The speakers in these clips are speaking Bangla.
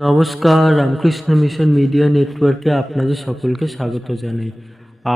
নমস্কার, রামকৃষ্ণ মিশন মিডিয়া নেটওয়ার্কে আপনাদের সকলকে স্বাগত জানাই।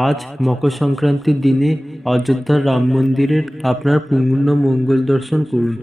আজ মকর সংক্রান্তির দিনে অযোধ্যার রাম মন্দিরের আপনার পূর্ণ মঙ্গল দর্শন করুন।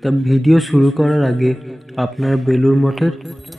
তা ভিডিও শুরু করার আগে আপনার বেলুর মঠের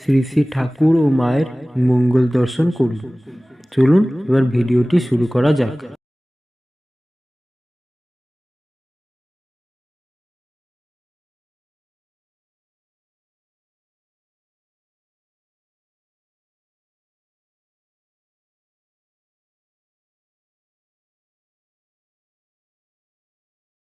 শ্রী শ্রী ঠাকুর ও মায়ের মঙ্গল দর্শন করুন। চলুন এবার ভিডিওটি শুরু করা যাক।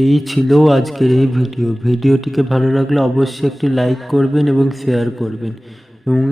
এই ছিল আজকের এই ভিডিও। ভিডিওটিকে ভালো লাগলে অবশ্যই একটি লাইক করবেন এবং শেয়ার করবেন। এবং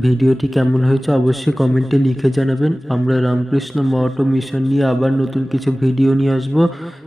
ভিডিওটি কেমন হয়েছে অবশ্যই কমেন্টে লিখে জানাবেন। আমরা রামকৃষ্ণ মঠ মিশন নিয়ে আবার নতুন কিছু ভিডিও নিয়ে আসব।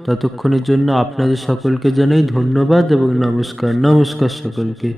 ততক্ষণের জন্য আপনাদের সকলকে জানাই ধন্যবাদ এবং নমস্কার। নমস্কার সকলকে।